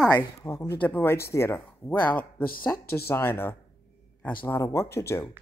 Hi, welcome to Debra Wade's Theater. Well, the set designer has a lot of work to do.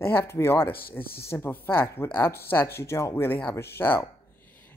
They have to be artists. It's a simple fact. Without sets, you don't really have a show.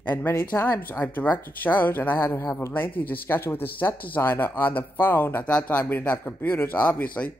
And many times I've directed shows and I had to have a lengthy discussion with the set designer on the phone. At that time, we didn't have computers, obviously.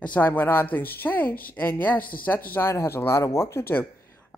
As time went on, things changed. And yes, the set designer has a lot of work to do.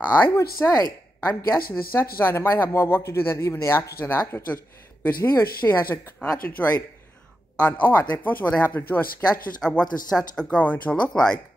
I would say, I'm guessing the set designer might have more work to do than even the actors and actresses because he or she has to concentrate on art. They, first of all, they have to draw sketches of what the sets are going to look like.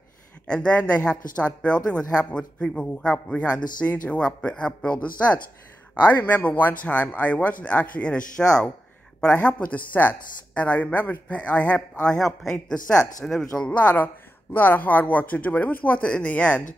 And then they have to start building with help with people who help behind the scenes who help, help build the sets. I remember one time, I wasn't actually in a show, but I helped with the sets. And I remember I helped, I helped paint the sets. And there was a lot of, lot of hard work to do, but it was worth it in the end.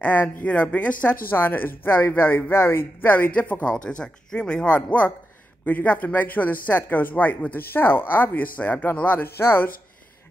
And, you know, being a set designer is very, very, very, very difficult. It's extremely hard work because you have to make sure the set goes right with the show. Obviously, I've done a lot of shows,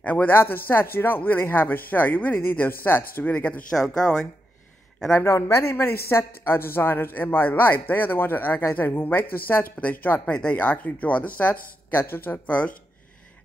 and without the sets, you don't really have a show. You really need those sets to really get the show going. And I've known many, many set uh, designers in my life. They are the ones that, like I said, who make the sets, but they start, they actually draw the sets, sketches at first,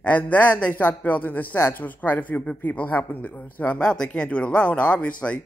and then they start building the sets. There's quite a few people helping them out. They can't do it alone, obviously.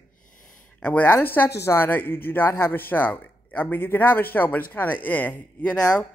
And without a set designer, you do not have a show. I mean, you can have a show, but it's kind of eh, you know?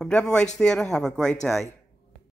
From Debra Wade's Theater, have a great day.